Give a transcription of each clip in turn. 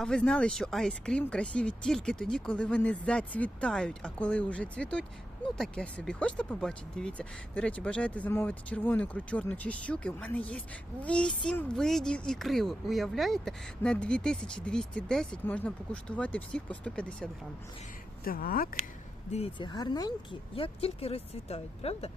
А ви знали, що айскрім красиві тільки тоді, коли вони зацвітають, а коли вже цвітуть, ну таке собі. Хочете побачити? Дивіться. До речі, бажаєте замовити червону ікру, чорну чи щуки? У мене є 8 видів ікри. Уявляєте? На 2210 можна покуштувати всіх по 150 грам. Так, дивіться, гарненькі, як тільки розцвітають, правда?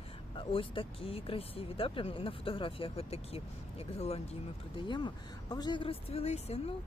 Ось такі красиві, да? Прям на фотографіях от такі, як з Голландії ми продаємо. А вже як розцвілися, ну,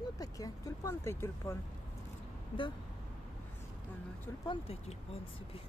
ну таке, тюльпан та тюльпан. Да? Воно, тюльпан та тюльпан собі.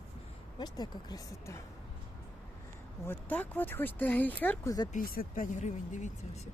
Бачите, яка красота. От так от, хочете гейхерку за 55 гривень, дивіться ось.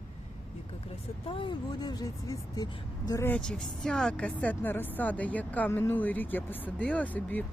Яка красота і буде вже цвісти. До речі, вся касетна розсада, яка минулий рік я посадила собі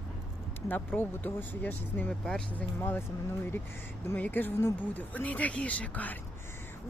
на пробу, того що я ж з ними перше займалася минулий рік. Думаю, яке ж воно буде. Вони такі шикарні.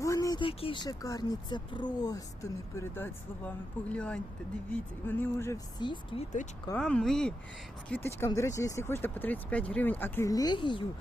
Вони такі шикарні, це просто не передати словами. Погляньте, дивіться, і вони вже всі з квіточками. З квіточками. До речі, якщо хочете по 35 гривень акрилегію,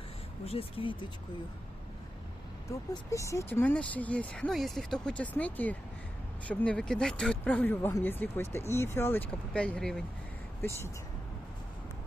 вже з квіточкою, то поспішіть, у мене ще є. Ну, якщо хто хоче снити, щоб не викидати, то відправлю вам, якщо хочете. І фіалочка по 5 гривень. Пишіть.